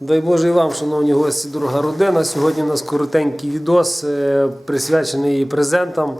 Дай Боже і вам, шановні гості, дорога родина. Сьогодні у нас коротенький відос, е, присвячений презентам.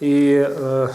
І е,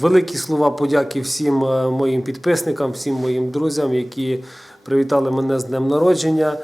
великі слова подяки всім е, моїм підписникам, всім моїм друзям, які привітали мене з днем народження.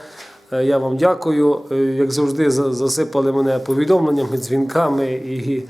Я вам дякую. Як завжди, засипали мене повідомленнями, дзвінками і,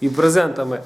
і презентами.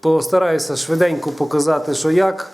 Постараюся швиденько показати, що як.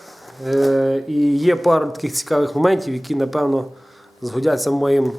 Е, І є пару таких цікавих моментів, які, напевно, згодяться моїм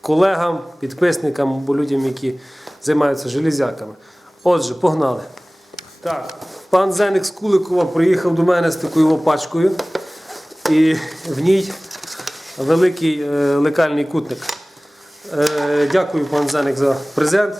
колегам, підписникам або людям, які займаються железяками. Отже, погнали. Так, пан Зеник з Куликова приїхав до мене з такою пачкою, і в ній великий е, лекальний кутник. Е, дякую, пан Зеник, за презент.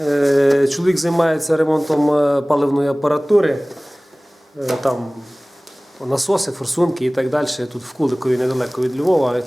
Е, чоловік займається ремонтом е, паливної апаратури. Е, там насоси, форсунки і так далі. Тут в Куликові недалеко від Львова.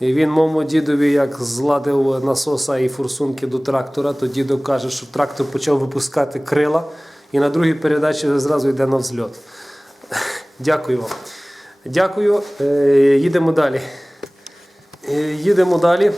І він моєму дідові як зладив насоса і форсунки до трактора, то дідо каже, що трактор почав випускати крила і на другій передачі зразу йде на взльот. Дякую вам. Дякую. Е, Їдемо далі. Е, Їдемо далі.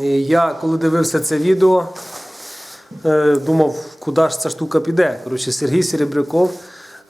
Е, Я коли дивився це відео, думав, куди ж ця штука піде. Коротше, Сергій Серебряков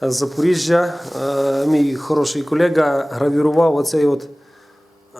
з Запоріжжя, е, мій хороший колега, гравірував оцей от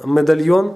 медальйон.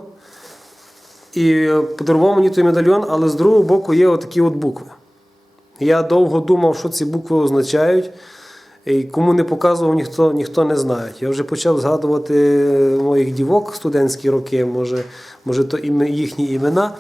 І подарував мені той медальйон, але з другого боку є отакі от букви. Я довго думав, що ці букви означають. І кому не показував, ніхто, ніхто не знає. Я вже почав згадувати моїх дівок студентські роки, може, може то їхні імена.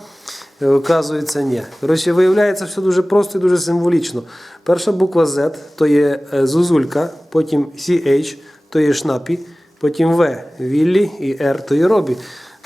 Е, Оказується, ні. Коротше, виявляється, все дуже просто і дуже символічно. Перша буква Z то є е, Зузулька, потім CH то є Шнапі, потім В Віллі і R то є Робі.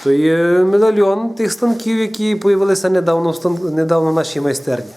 То є медальйон тих станків, які з'явилися недавно, недавно в нашій майстерні.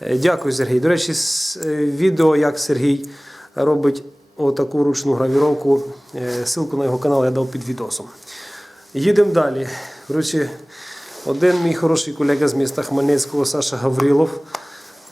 Е, Дякую, Сергій. До речі, відео, як Сергій робить отаку ручну гравіровку. Ссылку на його канал я дав під відосом. Їдемо далі. Коротше, один мій хороший колега з міста Хмельницького, Саша Гаврилов.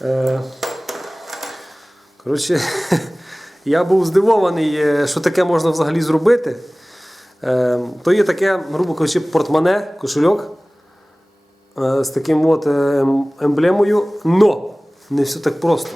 Е, Коротше, я був здивований, е, що таке можна взагалі зробити. Е, То є таке, грубо кажучи, портмоне, кошельок з таким от ем- емблемою. Но не все так просто.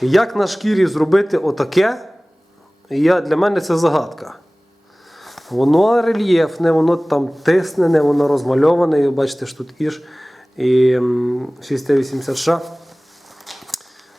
Як на шкірі зробити отаке, я, для мене це загадка. Воно рельєфне, воно там тиснене, воно розмальоване. І бачите, що тут іж і м, 680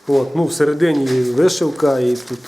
От, ну, всередині вишивка і тут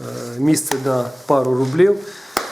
е, місце на пару рублів.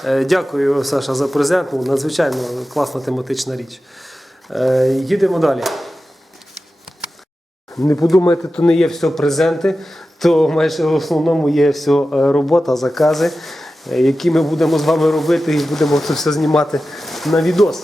Е, дякую, Саша, за презент. Ну, надзвичайно класна тематична річ. Е, їдемо далі. Не подумайте, то не є все презенти, то майже в основному є все е, робота, закази, які ми будемо з вами робити і будемо це все знімати на відос.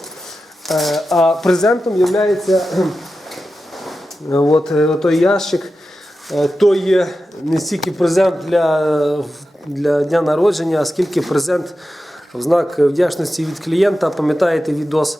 Е, А презентом є от, е, той ящик. Е, То є не стільки презент для, е, для дня народження, а скільки презент в знак вдячності від клієнта. Пам'ятаєте відос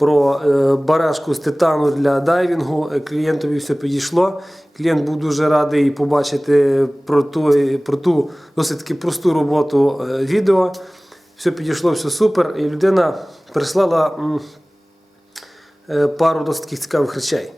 про е, барашку з титану для дайвінгу. Е, Клієнтові все підійшло. Клієнт був дуже радий побачити про ту, про ту досить таки просту роботу е, відео. Все підійшло, все супер. І людина прислала пару досить таких цікавих речей.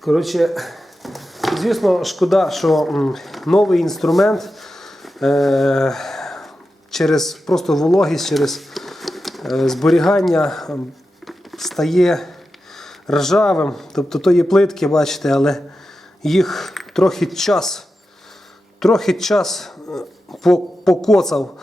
Коротше, звісно, шкода, що новий інструмент через просто вологість, через зберігання стає ржавим. Тобто то є плитки, бачите, але їх трохи час, трохи час е, покоцав.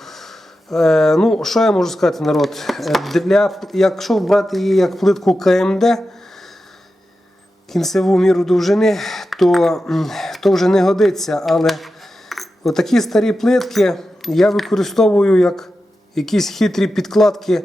Е, ну, що я можу сказати, народ? Е, Для, якщо брати її як плитку КМД, кінцеву міру довжини, то, то вже не годиться. Але отакі старі плитки я використовую як якісь хитрі підкладки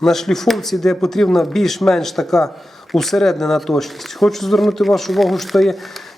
на шліфовці, де потрібна більш-менш така усереднена точність. Хочу звернути вашу увагу, що є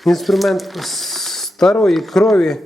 інструмент старої крові,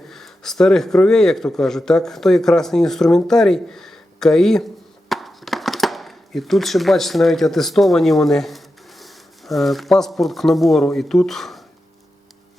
старих кровей, як то кажуть. Так? То є красний інструментарій, КАІ. І тут ще бачите, навіть атестовані вони е, паспорт к набору. І тут,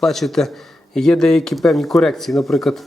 бачите, є деякі певні корекції. Наприклад,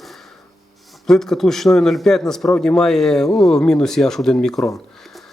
Плитка толщиною 0,5 насправді має у, в мінусі аж 1 мікрон.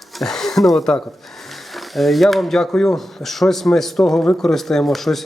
ну, отак от. Е, Я вам дякую. Щось ми з того використаємо. Щось.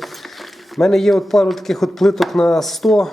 У мене є от пару таких от плиток на 100,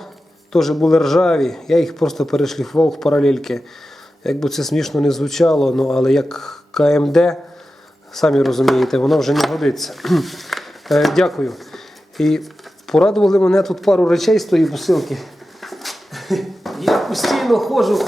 теж були ржаві. Я їх просто перешліфував в паралельки. Якби це смішно не звучало, ну, але як КМД, самі розумієте, воно вже не годиться. Е, Дякую. І порадували мене тут пару речей з тої посилки. Я постійно ходжу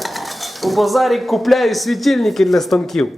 у базарі, купляю світильники для станків.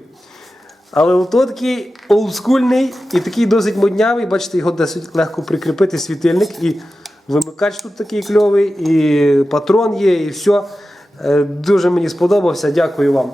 Але от такий олдскульний і такий досить моднявий, бачите, його досить легко прикріпити світильник. І вимикач тут такий кльовий, і патрон є, і все. Е, Дуже мені сподобався, дякую вам.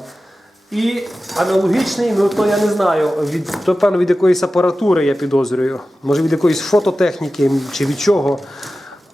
І аналогічний, ну то я не знаю, від, то певно від якоїсь апаратури я підозрюю. Може від якоїсь фототехніки чи від чого.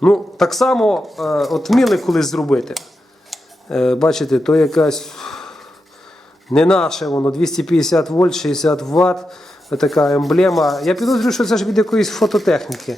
Ну, так само е, от вміли колись зробити. Е, бачите, то якась не наше, воно 250 вольт, 60 Вт, така емблема. Я підозрюю, що це ж від якоїсь фототехніки.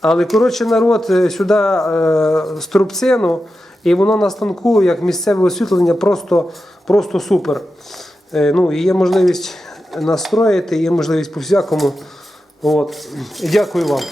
Але коротше народ е, сюди е, струбцину, і воно на станку, як місцеве освітлення, просто, просто супер. Е, ну, є можливість настроїти, є можливість по-всякому. От. Дякую вам.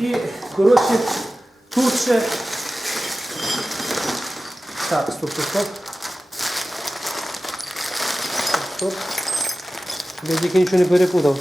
І коротше, тут ще. Так, стоп, стоп, стоп. Стоп. Я тільки нічого не перепутав.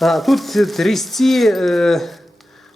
А, тут різці, е,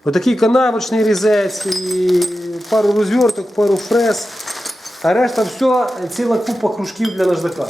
отакий канавочний різець, і пару розверток, пару фрез. А решта все ціла купа кружків для наждака.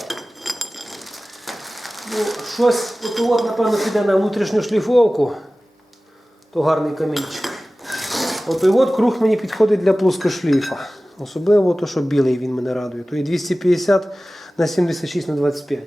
Ну, щось, от, от, напевно, піде на внутрішню шліфовку. То гарний камінчик. От і от круг мені підходить для плоскошліфа. Особливо то, що білий він мене радує. То і 250 на 76 на 25.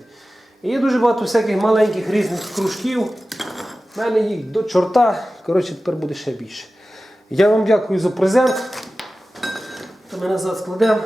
І є дуже багато всяких маленьких різних кружків. У мене їх до чорта. Коротше, тепер буде ще більше. Я вам дякую за презент. То ми назад складемо.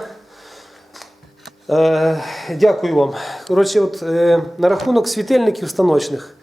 Е, дякую вам. Коротше, от, е, на рахунок світильників станочних.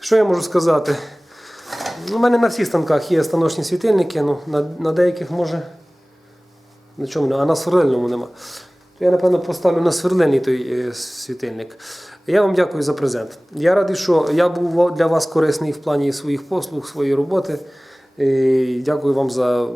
Що я можу сказати? Ну, У мене на всіх станках є станочні світильники, ну, на, на деяких може. На чому не, а на сверлильному нема. То я, напевно, поставлю на сверлильний той е, світильник. Я вам дякую за презент. Я радий, що я був для вас корисний в плані своїх послуг, своєї роботи. І дякую вам за,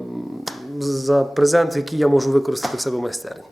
за презент, який я можу використати в себе в майстерні.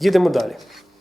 Їдемо далі.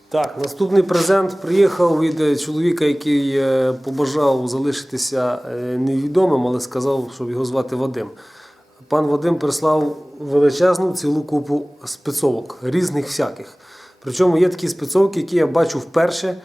Так, наступний презент приїхав від е, чоловіка, який е, побажав залишитися невідомим, але сказав, щоб його звати Вадим. Пан Вадим прислав величезну цілу купу спецовок, різних всяких. Причому є такі спецовки, які я бачу вперше.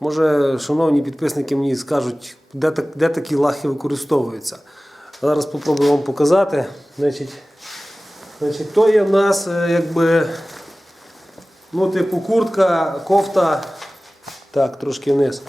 Може, шановні підписники мені скажуть, де, так, де такі лахи використовуються. Зараз спробую вам показати. Значить, значить, то є в нас е, якби. Ну, типу, куртка, кофта. Так, трошки вниз.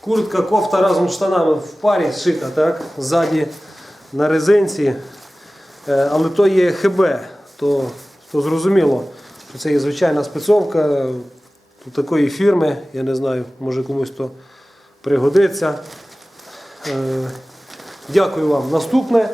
Куртка, кофта разом з штанами в парі зшита, так? Ззаді на резинці. Е, Але то є ХБ, то, то зрозуміло, що це є звичайна спецовка е, такої фірми. Я не знаю, може комусь то пригодиться. Е, Дякую вам. Наступне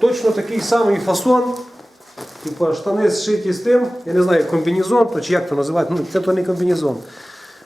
точно такий самий фасон. Типа штани зшиті з тим, я не знаю, комбінезон, то чи як то називають, ну це то не комбінезон.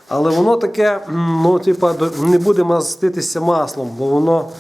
Але воно таке, ну, типа, не буде маститися маслом, бо воно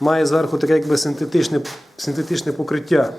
має зверху таке якби синтетичне, синтетичне покриття.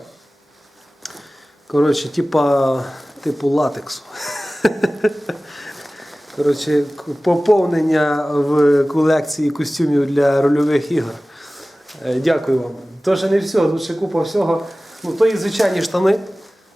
Коротше, типа, типу латексу. Коротше, поповнення в колекції костюмів для рольових ігор. Е, Дякую вам. То ще не все, тут ще купа всього. Ну, то є звичайні штани.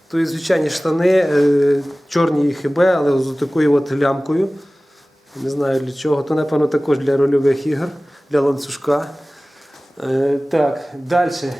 То є звичайні штани, е, чорні і хібе, але з такою от лямкою. Не знаю для чого. То, напевно, також для рольових ігор, для ланцюжка. Е, так, далі.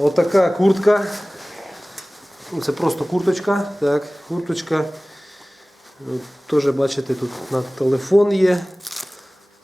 Отака куртка. Це просто курточка. Так, курточка. От, Теж бачите, тут на телефон є.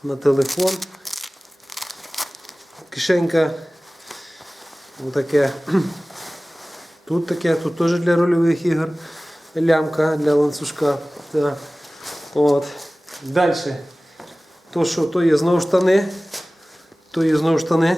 На телефон. Кишенька. Отаке. Тут таке, тут теж для рольових ігор. Лямка для ланцюжка. Так. От. Далі. То, що то є знову штани. То є знову штани.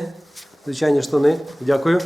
Звичайні штани. Дякую.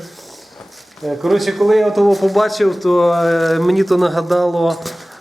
Е, Коротше, коли я того побачив, то е, мені то нагадало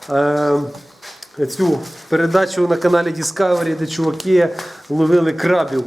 е, цю передачу на каналі Discovery, де чуваки ловили крабів.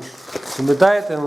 Пам'ятаєте?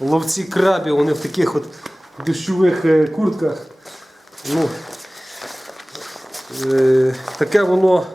Ловці крабів, вони в таких от дощових куртках. Ну, таке воно,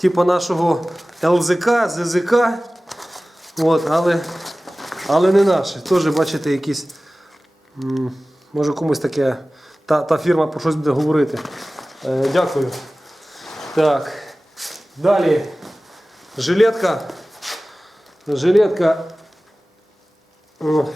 типу нашого ЛЗК, ЗЗК. От, але, але не наше. Теж бачите, якісь. Може комусь таке. Та, та фірма про щось буде говорити. Е, дякую. Так. Далі. Жилетка. Жилетка.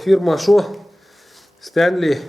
Фірма що? Стенлі.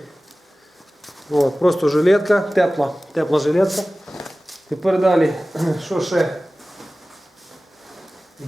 От, просто жилетка, тепла, тепла жилетка. Тепер далі, що ще?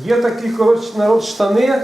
Є такі коротше, народ штани.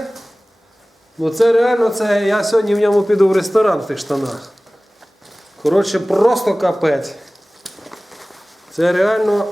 Ну це реально, це я сьогодні в ньому піду в ресторан в тих штанах. Коротше, просто капець. Це реально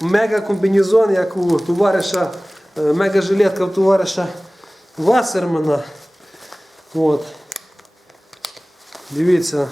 мега комбінезон, як у товариша, е, мега жилетка в товариша Вассермана. От. Дивіться,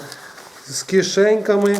з кишеньками,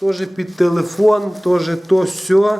теж під телефон, теж то все.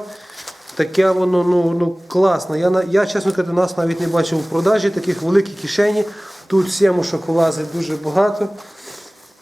Таке воно ну, ну, класно. Я, я, чесно кажучи, нас навіть не бачив в продажі таких великі кишені. Тут сімушок влазить дуже багато.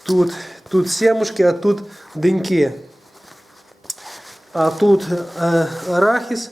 Тут, тут сімушки, а тут деньки. А тут е, арахіс,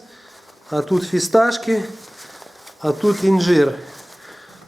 а тут фісташки, а тут інжир,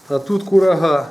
а тут курага,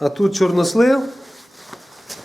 а тут чорнослив.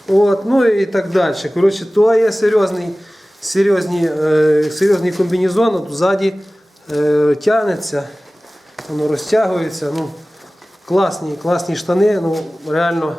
От, ну і так далі. Коротше, то є серйозний, серйозний, е, серйозний комбінезон, от ззаді е, тягнеться, воно розтягується. Ну, класні, класні штани, ну реально.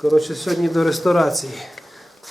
Коротше, сьогодні до ресторації.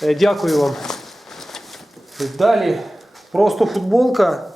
Е, дякую вам. Далі просто футболка.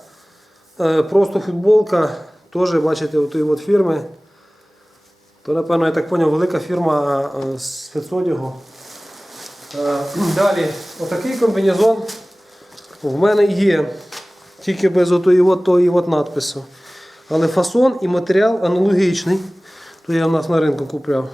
Просто футболка. Теж бачите, отої от фірми. То, напевно, я так зрозумів, велика фірма з спецодягу. Далі, отакий комбінезон в мене є. Тільки без отої от, тої от надпису. Але фасон і матеріал аналогічний. То я в нас на ринку купляв.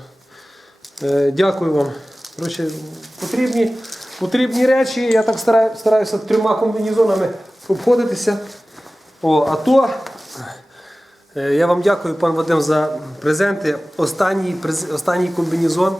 Е, Дякую вам. Коротше, потрібні, потрібні речі. Я так стараю, стараюся трьома комбінезонами обходитися. О, а то е, я вам дякую, пан Вадим, за презенти. Останній, останній комбінезон.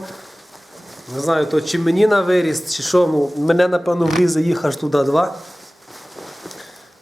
Не знаю, то чи мені на виріст, чи що. Ну, мене, напевно, влізе їх аж туди два.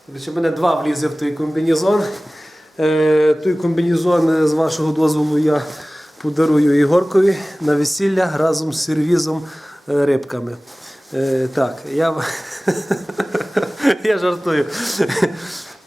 Коротше, мене два влізе в той комбінезон. Е, той комбінезон, е, з вашого дозволу, я подарую Ігоркові на весілля разом з сервізом е, рибками. Так, я, я жартую.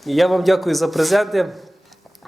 Я вам дякую за презенти.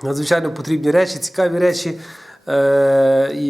Надзвичайно потрібні речі, цікаві речі. І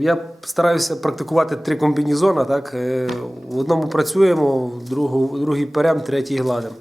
я стараюся практикувати три комбінезона. Так? В одному працюємо, в другий перем, третій гладимо.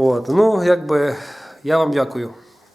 От. Ну, якби я вам дякую.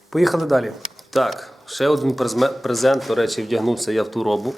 Поїхали далі. Так, ще один презент, до речі, вдягнувся я в ту робу.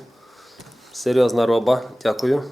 Серйозна роба, дякую.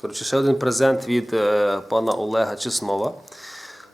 Коротше, ще один презент від е, пана Олега Чеснова.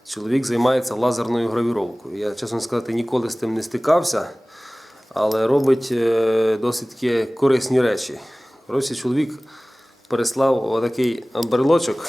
Чоловік займається лазерною гравіровкою. Я, чесно сказати, ніколи з тим не стикався, але робить е, досить корисні речі. Коротше, чоловік переслав отакий брелочок,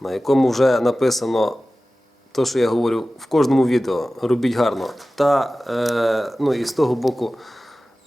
на якому вже написано те, що я говорю в кожному відео, робіть гарно. Та е, ну, і з того боку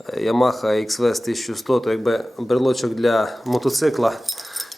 е, Yamaha XV 1100, то якби брелочок для мотоцикла,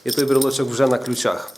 і той брелочок вже на ключах.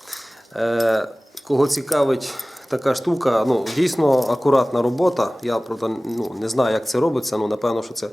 Е, кого цікавить така штука, ну, дійсно акуратна робота. Я правда ну, не знаю, як це робиться. Ну, напевно, що це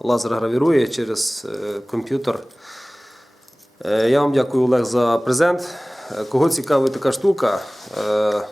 лазер гравірує через е, комп'ютер. Е, Я вам дякую, Олег, за презент. Е, Кого цікавить така штука, е,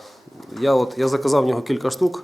я, от, я заказав в нього кілька штук.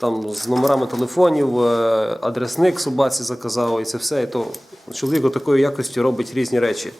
Там з номерами телефонів, е, адресник собаці заказав і це все. І то чоловік такої якості робить різні речі.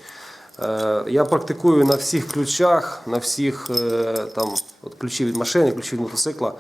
Е, Я практикую на всіх ключах, на всіх е, там, от ключі від машини, ключі від мотоцикла.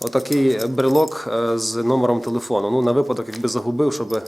Отакий брелок з номером телефону. Ну, на випадок, якби загубив, щоб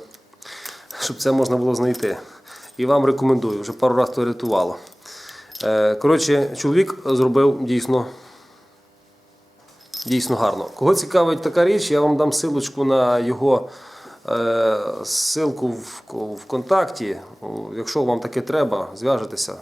щоб це можна було знайти. І вам рекомендую, вже пару разів то рятувало. Коротше, чоловік зробив дійсно, дійсно гарно. Кого цікавить така річ, я вам дам силочку на його е, ссылку в, в контакті. Якщо вам таке треба, зв'яжетеся.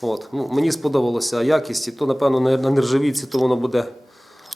От. Ну, мені сподобалося якість, і то, напевно, на нержавійці, то воно буде,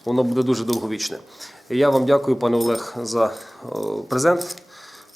воно буде дуже довговічне. І я вам дякую, пане Олег, за презент.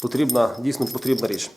Потрібна, дійсно потрібна річ.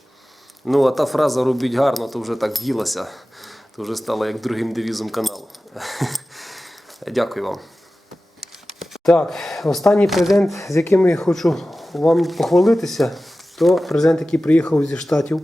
Ну, а та фраза робіть гарно, то вже так в'їлася, то вже стала як другим девізом каналу. Дякую вам. Так, останній презент, з яким я хочу вам похвалитися, то презент, який приїхав зі штатів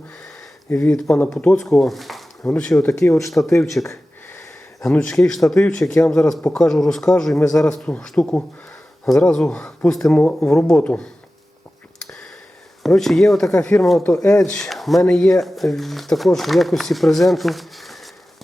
від пана Потоцького. Коротше, отакий от штативчик. Гнучкий штативчик. Я вам зараз покажу, розкажу, і ми зараз ту штуку зразу пустимо в роботу. Коротше, є отака фірма ото Edge. У мене є також в якості презенту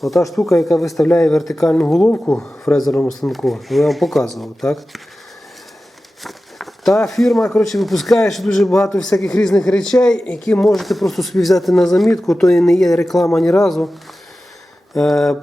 ота штука, яка виставляє вертикальну головку в фрезерному станку. Я вам показував, так? Та фірма коротше, випускає ще дуже багато всяких різних речей, які можете просто собі взяти на замітку, то і не є реклама ні разу. Е,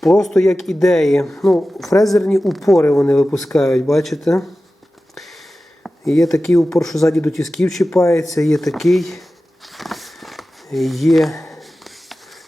просто як ідеї. Ну, фрезерні упори вони випускають, бачите? Є такий упор, що ззаді до тисків чіпається, є такий. Є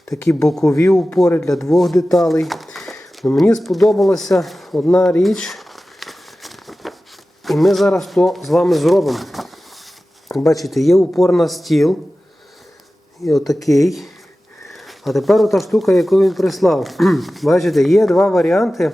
такі бокові упори для двох деталей. Ну, мені сподобалася одна річ. І ми зараз то з вами зробимо. Бачите, є упор на стіл. І отакий. А тепер ота штука, яку він прислав. Бачите, є два варіанти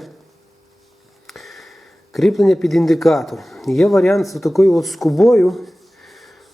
кріплення під індикатор. Є варіант з такою от скобою,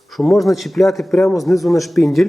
що можна чіпляти прямо знизу на шпіндель,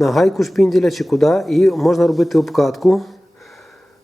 на гайку шпінделя чи куди, і можна робити обкатку.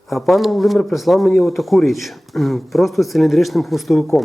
А пан Володимир прислав мені отаку річ, просто з циліндричним хвостовиком.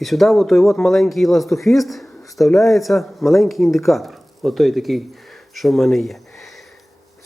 І сюди от от маленький ластохвіст вставляється маленький індикатор. Отой такий, що в мене є.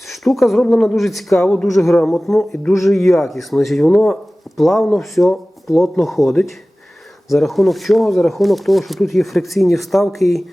Штука зроблена дуже цікаво, дуже грамотно і дуже якісно. Значить, Воно плавно все плотно ходить. За рахунок чого? За рахунок того, що тут є фрикційні вставки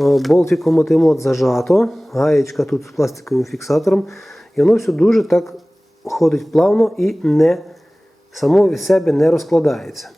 болтиком отим от зажато. Гаєчка тут з пластиковим фіксатором. І воно все дуже так ходить плавно і не само від себе не розкладається.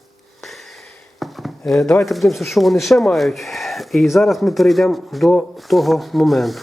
Е, Давайте подивимося, що вони ще мають. І зараз ми перейдемо до того моменту.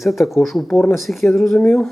Це також упор, наскільки я зрозумів.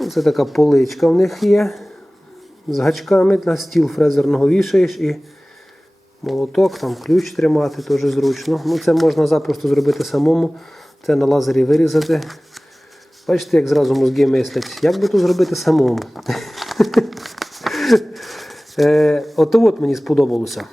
Ну, Це така поличка в них є. З гачками на стіл фрезерного вішаєш і молоток, там ключ тримати теж зручно. Ну, Це можна запросто зробити самому. Це на лазері вирізати. Бачите, як зразу мозги мислять. Як би то зробити самому? Е, Ото от мені сподобалося.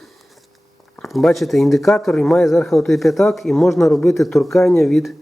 Бачите, індикатор має зверху п'ятак, і можна робити торкання від,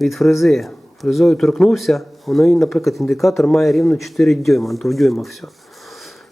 від фрези. Фрезою торкнувся, воно, наприклад, індикатор має рівно 4 дюйма, то в дюймах все.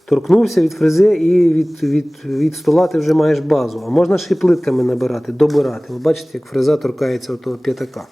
Торкнувся від фрези і від, від, від стола ти вже маєш базу. А можна ще плитками набирати, добирати. Ви бачите, як фреза торкається того п'ятака.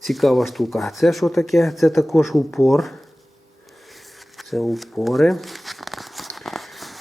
Цікава штука. Це що таке? Це також упор. Це упори.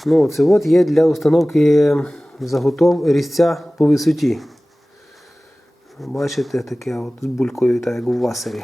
Ну, це от є для установки заготов різця по висоті. Бачите, таке от з булькою, так як у васері.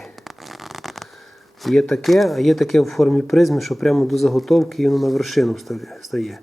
Є таке, а є таке в формі призми, що прямо до заготовки воно на вершину стає.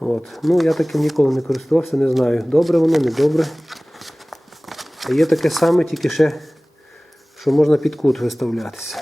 От. Ну, я таким ніколи не користувався, не знаю, добре воно, не добре. А є таке саме, тільки ще, що можна під кут виставлятися.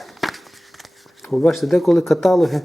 Ви бачите, деколи каталоги,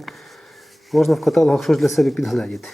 можна в каталогах щось для себе підгледіти.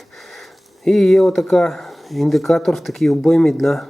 І є отака індикатор в такій обоймі на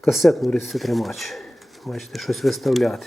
касетну різцетримач. Бачите, щось виставляти.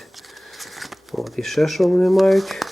От, і ще що вони мають.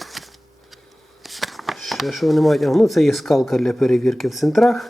Ще що вони мають. Ну це є скалка для перевірки в центрах.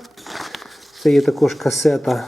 Це є також касета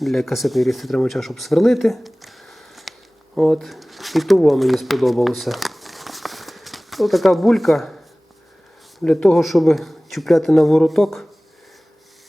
для касетної різцетримача, щоб сверлити. От. І того мені сподобалося. Ось така булька для того, щоб чіпляти на вороток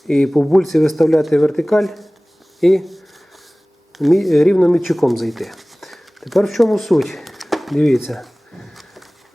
і по бульці виставляти вертикаль і рівно мітчуком зайти. Тепер в чому суть? Дивіться.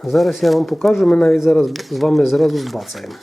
Зараз я вам покажу, ми навіть зараз з вами зразу збацаємо.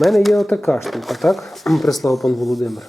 У мене є отака штука, так? Прислав пан Володимир.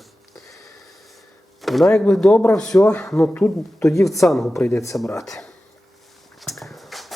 Вона якби добра, все, але тут тоді в цангу прийдеться брати.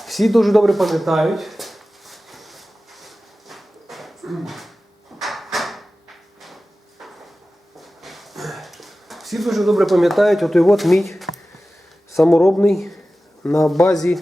Всі дуже добре пам'ятають. Всі дуже добре пам'ятають отой от мій саморобний на базі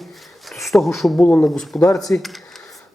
з того, що було на господарці,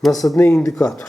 насадний індикатор.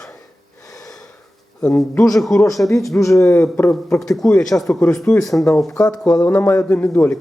Дуже хороша річ, дуже пр- практикую, я часто користуюся на обкатку, але вона має один недолік.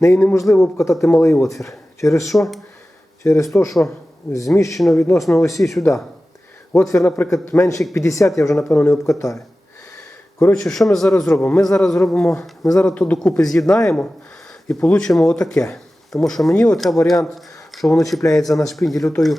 Нею неможливо обкатати малий отвір. Через що? Через те, що зміщено відносно осі сюди. Отвір, наприклад, менше як 50, я вже напевно не обкатаю. Коротше, що ми зараз зробимо? Ми зараз зробимо, ми зараз то докупи з'єднаємо і получимо отаке. Тому що мені оцей варіант, що воно чіпляється на шпіндель тою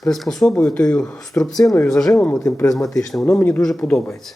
приспособою, тою струбциною, зажимом тим призматичним, воно мені дуже подобається.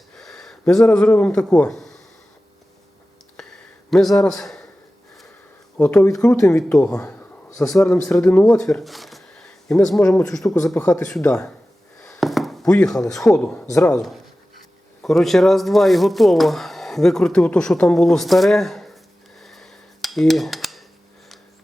Ми зараз зробимо тако. Ми зараз ото відкрутимо від того, засвернемо середину отвір, і ми зможемо цю штуку запихати сюди. Поїхали, сходу, зразу. Коротше, раз, два і готово. Викрутив те, що там було старе. І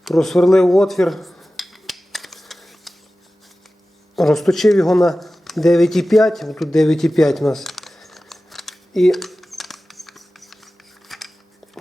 просверлив отвір. Розточив його на 9,5. Тут 9,5 у нас. І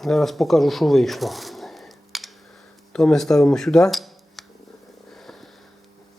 зараз покажу, що вийшло. То ми ставимо сюди.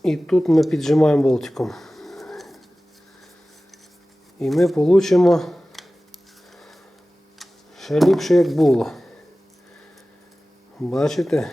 І тут ми піджимаємо болтиком. І ми получимо ще ліпше, як було. Бачите?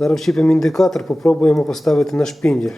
Зараз вчіпимо індикатор, попробуємо поставити на шпіндель.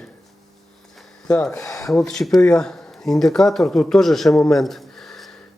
Так, от вчепив я індикатор, тут теж ще момент.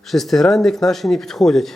Шестигранник наші не підходять.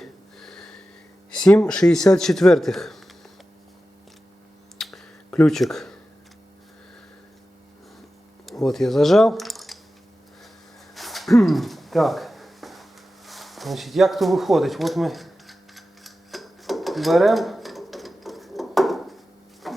7,64 ключик. От я зажав. Так. Значить, як то виходить? От ми беремо.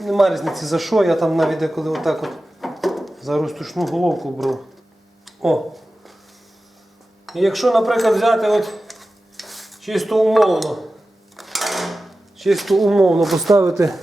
Нема різниці за що, я там навіть деколи отак от за розтушну головку беру. О! І якщо, наприклад, взяти от чисто умовно, чисто умовно поставити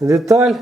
деталь,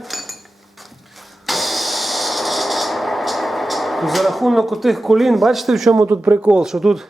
то за рахунок тих колін, бачите, в чому тут прикол? Що тут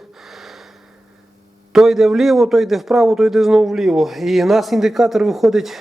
то йде вліво, то йде вправо, то йде знову вліво. І в нас індикатор виходить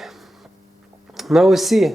на осі.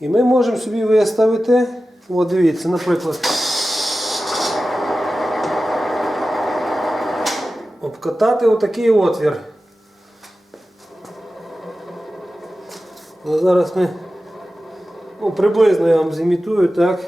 І ми можемо собі виставити, от дивіться, наприклад, обкатати отакий отвір. Ну, зараз ми ну, приблизно я вам зімітую, так.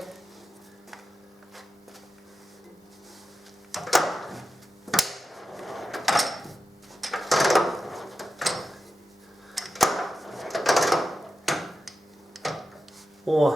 О,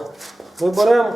ми беремо,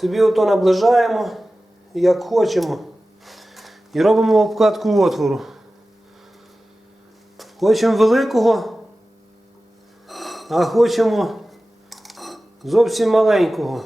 собі ото наближаємо, як хочемо. І робимо обкатку отвору. Хочемо великого, а хочемо зовсім маленького.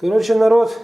Коротше, народ,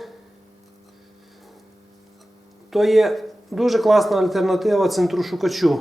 то є дуже класна альтернатива центрушукачу.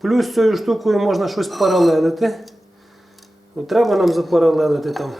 Плюс цією штукою можна щось паралелити. От треба нам запаралелити там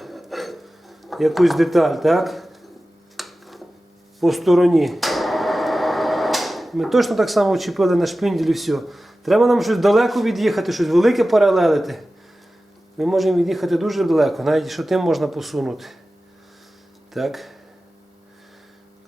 якусь деталь, так? По стороні. Ми точно так само вчепили на шпиндель все. Треба нам щось далеко від'їхати, щось велике паралелити. Ми можемо від'їхати дуже далеко, навіть що тим можна посунути. Так.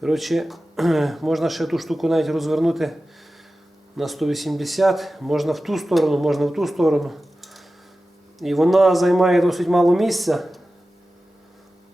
Коротше, можна ще ту штуку навіть розвернути на 180, можна в ту сторону, можна в ту сторону. І вона займає досить мало місця.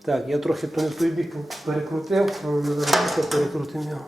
Так, я трохи то не той бік перекрутив, але ще перекрутимо його.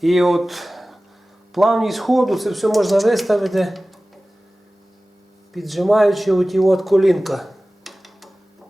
І от плавність ходу це все можна виставити, піджимаючи оті от колінка.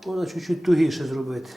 Можна чуть-чуть тугіше зробити.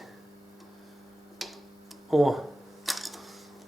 О.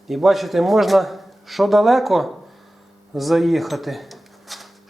І бачите, можна що далеко заїхати.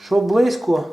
Що близько,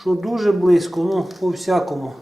що дуже близько, ну, по всякому.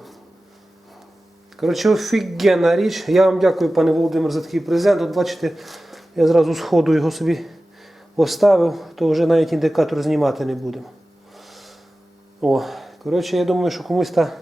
Коротше, офігенна річ. Я вам дякую, пане Володимир, за такий презент. От бачите, я зразу з ходу його собі поставив, то вже навіть індикатор знімати не будемо. О, коротше, я думаю, що комусь та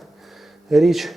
річ,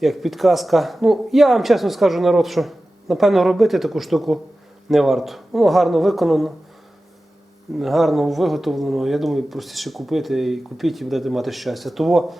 як підказка. Ну, я вам чесно скажу, народ, що напевно робити таку штуку не варто. Ну, гарно виконано. Гарно виготовлено. Я думаю, простіше купити і купіть і будете мати щастя. Того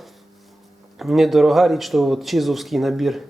недорога річ, то от чизовський набір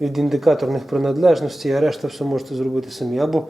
від індикаторних принадлежностей, а решта все можете зробити самі. Або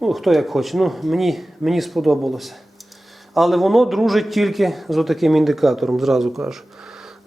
ну, хто як хоче. Ну, мені, мені сподобалося. Але воно дружить тільки з отаким індикатором, зразу кажу.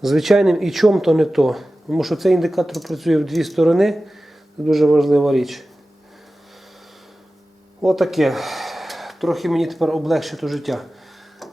Звичайним і чом то не то. Тому що цей індикатор працює в дві сторони. Це дуже важлива річ. Отаке. Трохи мені тепер облегшить життя.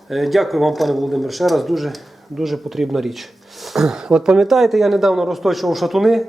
Е, Дякую вам, пане Володимир, ще раз дуже, дуже потрібна річ. От пам'ятаєте, я недавно розточував шатуни,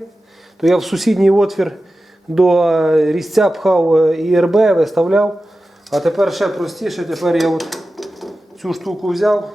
то я в сусідній отвір до е, різця пхав е, ІРБ, виставляв. А тепер ще простіше, тепер я от цю штуку взяв,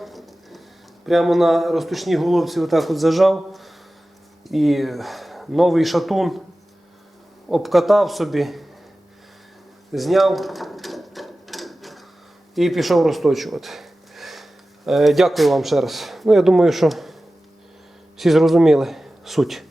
прямо на розточній головці отак от зажав. І новий шатун обкатав собі, зняв і пішов розточувати. Е, Дякую вам ще раз. Ну, я думаю, що всі зрозуміли суть.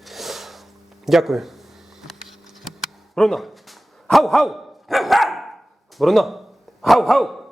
Дякую. Бруно. Гав, гав! Бруно. Гав, гав!